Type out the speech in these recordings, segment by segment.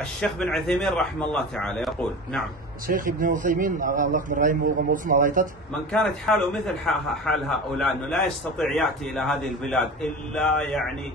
الشيخ بن عثيمين رحمه الله تعالى يقول نعم шейх ибн усаймин ага аллахтын ырайымы болгон болсун ал айтат من كانت حاله مثل ح- حال هؤلاء انه لا يستطيع ياتي الى هذه البلاد الا يعني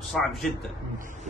صعب جدا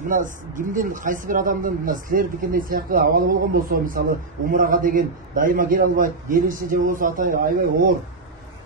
мына с- кимдин кайсы бир адамдын мына силердикиндей сыяктуу абалы болгон болсо мисалы умрага деген дайыма келе албайт келиши же болбосо атай аябай оор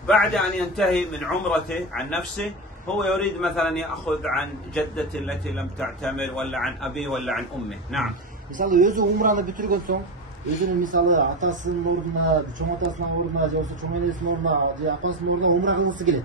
بعد ان ينتهي من عمرته عن نفسه هو يريد مثلا ياخذ عن جدته التي لم تعتمر ولا عن ابيه ولا عن امه نعم мисалы өзү умраны бүтүргөн соң өзүнүн мисалы атасынын ордуна чоң атасынын ордуна же болбосо чоң энесинин ордуна же апасынын ордуна умра кылгысы келет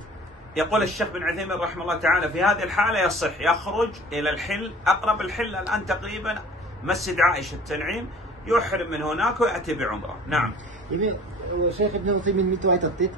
يقول الشيخ بن عثيمين رحمه الله تعالى في هذه الحالة يصح يخرج إلى الحل أقرب الحل الآن تقريبا مسجد عائشة التنعيم يحرم من هناك ويأتي بعمرة نعم эми э, шейх ибн усаймин мынтип айтат дейт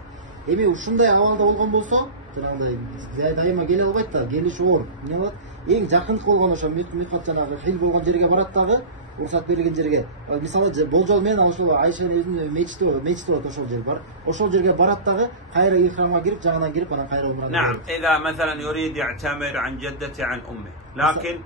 эми ушундай абалда болгон болсо жанагындай дай- дайыма келе албайт да келиш оор эмне кылат эң жакындык болгон ошо мют- мютхат жанагы хил болгон жерге барат дагы уруксат берилген жерге Ал мисалы же- болжол менен ал ошол айшанын өзүнүн мечити болот мечити болот ошол жер бар ошол жерге барат дагы кайра ихрамга кирип жаңадан кирип анан кайра умра نعم إذا مثلا يريد يعتمر عن جدته عن أمه لكن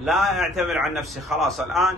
لا يعتمر عن نفسه خلاص الآن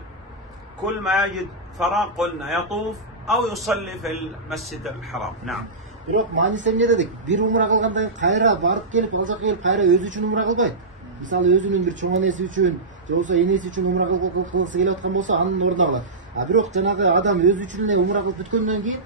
كل ما يجد فراغ قلنا يطوف أو يصلي في المسجد الحرام نعم бирок мааниси эмне дедик? Бир умра кылгандан кийин кайра барып келип ал жака келип кайра өзү үчүн умра кылбайт мисалы өзүнүн бир чоң энеси үчүн же болбосо энеси үчүн умра кылгысы келип аткан болсо анын ордуна калат. А бирок жанагы адам өзү үчүн эле умра кылып бүткөндөн кийин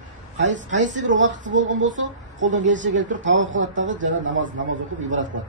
кайсы бир убакыты болгон болсо колдон келишинче келип туруп таап кылат дагы жана намаз намаз окуп ибадат кылат.